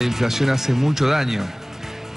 La inflación hace mucho daño,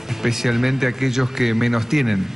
especialmente a aquellos que menos tienen.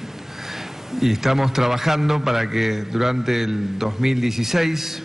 Y estamos trabajando para que durante el 2016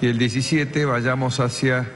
y el 17 vayamos hacia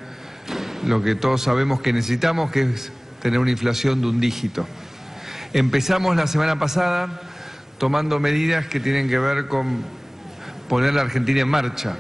lo que todos sabemos que necesitamos, que es tener una inflación de un dígito. Empezamos la semana pasada tomando medidas que tienen que ver con poner la Argentina en marcha,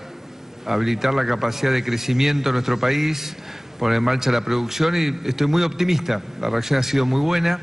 habilitar la capacidad de crecimiento de nuestro país, poner en marcha la producción y estoy muy optimista. La reacción ha sido muy buena.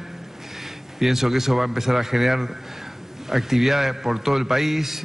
Pienso que eso va a empezar a generar actividades por todo el país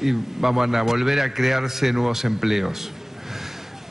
y vamos a volver a crearse nuevos empleos.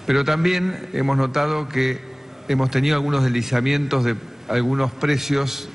Pero también hemos notado que hemos tenido algunos deslizamientos de algunos precios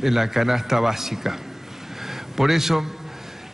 en la canasta básica. Por eso,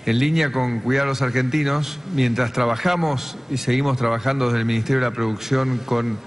en línea con cuidar a los argentinos, mientras trabajamos y seguimos trabajando desde el Ministerio de la Producción con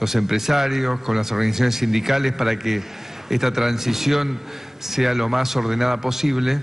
los empresarios, con las organizaciones sindicales para que esta transición sea lo más ordenada posible,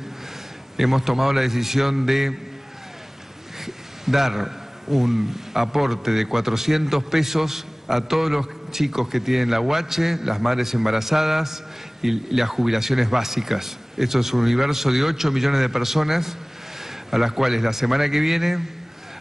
hemos tomado la decisión de dar un aporte de 400 pesos a todos los chicos que tienen la UH, las madres embarazadas y las jubilaciones básicas. Esto es un universo de 8 millones de personas a las cuales la semana que viene,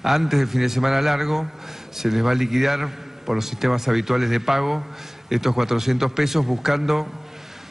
antes del fin de semana largo, se les va a liquidar por los sistemas habituales de pago estos 400 pesos, buscando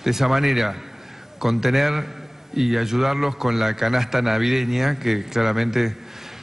de esa manera contener y ayudarlos con la canasta navideña, que claramente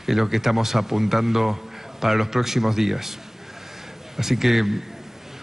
es lo que estamos apuntando para los próximos días. Así que el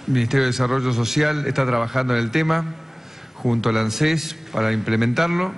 Ministerio de Desarrollo Social está trabajando en el tema junto al ANSES para implementarlo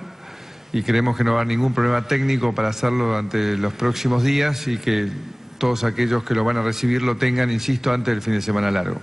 y creemos que no va a haber ningún problema técnico para hacerlo durante los próximos días y que todos aquellos que lo van a recibir lo tengan, insisto, antes del fin de semana largo.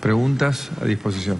Preguntas a disposición.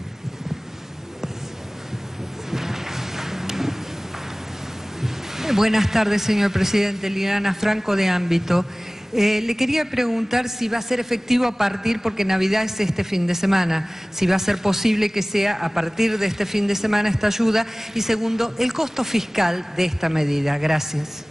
Buenas tardes, señor presidente. Liliana Franco de Ámbito. Eh, le quería preguntar si va a ser efectivo a partir, porque Navidad es este fin de semana, si va a ser posible que sea a partir de este fin de semana esta ayuda. Y segundo, el costo fiscal de esta medida. Gracias.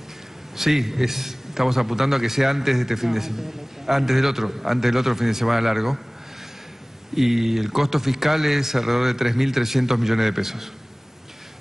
Sí, es, estamos apuntando a que sea antes de este fin de semana, antes del otro, antes del otro fin de semana largo. Y el costo fiscal es alrededor de 3.300 millones de pesos.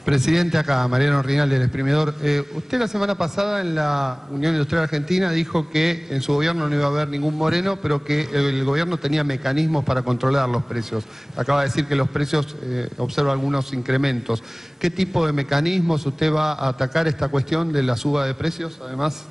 Presidente, acá Mariano Rinaldi, el exprimidor. Eh, usted la semana pasada en la Unión Industrial Argentina dijo que en su gobierno no iba a haber ningún moreno, pero que el, gobierno tenía mecanismos para controlar los precios. Acaba de decir que los precios eh, observa algunos incrementos. ¿Qué tipo de mecanismos usted va a atacar esta cuestión de la suba de precios, además?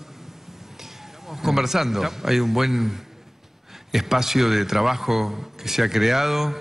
Conversando. Hay un buen espacio de trabajo que se ha creado.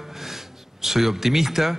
Soy optimista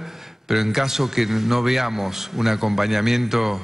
pero en caso que no veamos un acompañamiento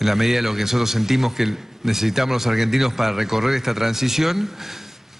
en la medida de lo que nosotros sentimos que necesitamos los argentinos para recorrer esta transición,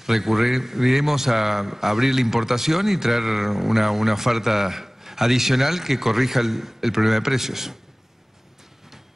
recurriremos a abrir la importación y traer una, oferta adicional que corrija el, problema de precios.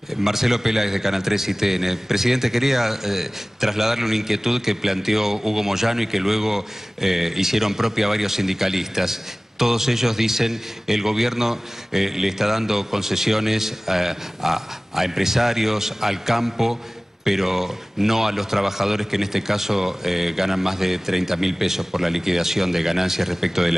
Eh, Marcelo Peláez de Canal 3 y TN. Presidente, quería eh, trasladarle una inquietud que planteó Hugo Moyano y que luego eh, hicieron propia varios sindicalistas. Todos ellos dicen el gobierno le está dando concesiones a, empresarios, al campo, pero no a los trabajadores que en este caso ganan más de 30 mil pesos por la liquidación de ganancias respecto del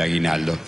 aguinaldo.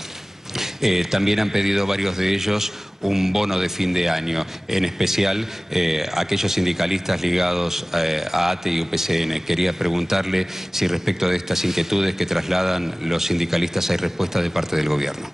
Eh, también han pedido varios de ellos un bono de fin de año, en especial eh, aquellos sindicalistas ligados eh, a ATE y UPCN. Quería preguntarle si respecto de estas inquietudes que trasladan los sindicalistas hay respuesta de parte del gobierno.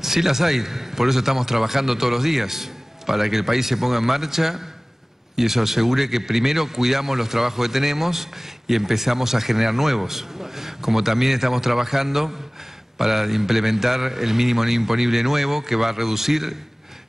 Sí las hay, por eso estamos trabajando todos los días, para que el país se ponga en marcha y eso asegure que primero cuidamos los trabajos que tenemos y empezamos a generar nuevos. Como también estamos trabajando para implementar el mínimo imponible nuevo que va a reducir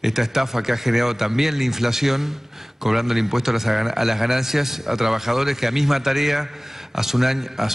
esta estafa que ha generado también la inflación, cobrando el impuesto a las ganancias a trabajadores que a misma tarea hace,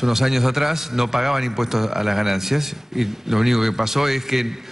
unos años atrás no pagaban impuestos a las ganancias y lo único que pasó es que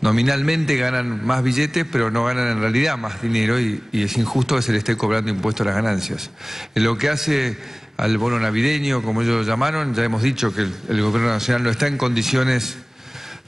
nominalmente ganan más billetes, pero no ganan en realidad más dinero y, es injusto que se le esté cobrando impuestos a las ganancias. lo que hace al bono navideño, como ellos lo llamaron. Ya hemos dicho que el, gobierno nacional no está en condiciones,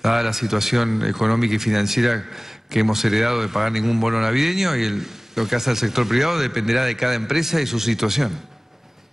dada la situación económica y financiera que hemos heredado, de pagar ningún bono navideño y lo que hace el sector privado dependerá de cada empresa y su situación.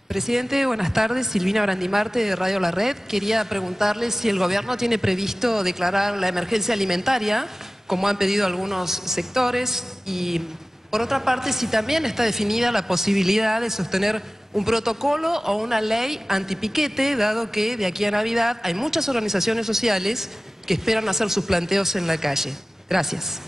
Presidente, buenas tardes. Silvina Brandimarte de Radio La Red. Quería preguntarle si el gobierno tiene previsto declarar la emergencia alimentaria, como han pedido algunos sectores, y por otra parte, si también está definida la posibilidad de sostener un protocolo o una ley antipiquete, dado que de aquí a Navidad hay muchas organizaciones sociales que esperan hacer sus planteos en la calle. Gracias.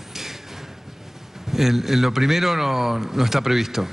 En, en lo primero no, está previsto.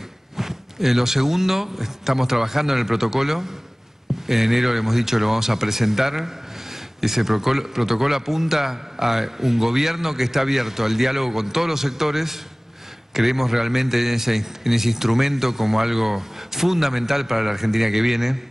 En lo segundo, estamos trabajando en el protocolo. En enero le hemos dicho lo vamos a presentar. Ese protocolo apunta a un gobierno que está abierto al diálogo con todos los sectores. Creemos realmente en ese, en ese instrumento como algo fundamental para la Argentina que viene.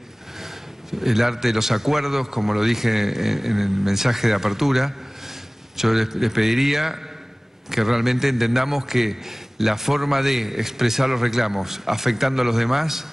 El arte de los acuerdos, como lo dije en, en el mensaje de apertura. Yo les, les pediría que realmente entendamos que la forma de expresar los reclamos afectando a los demás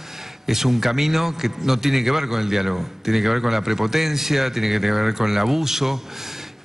es un camino que no tiene que ver con el diálogo, tiene que ver con la prepotencia, tiene que ver con el abuso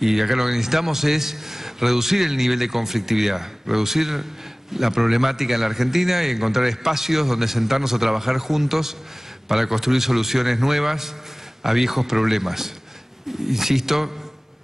y acá lo que necesitamos es reducir el nivel de conflictividad, reducir la problemática en la Argentina y encontrar espacios donde sentarnos a trabajar juntos para construir soluciones nuevas a viejos problemas. Insisto,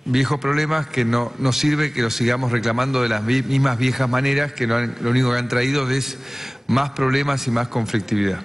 viejos problemas que no, no sirve que los sigamos reclamando de las mismas viejas maneras que lo, han, lo único que han traído es más problemas y más conflictividad.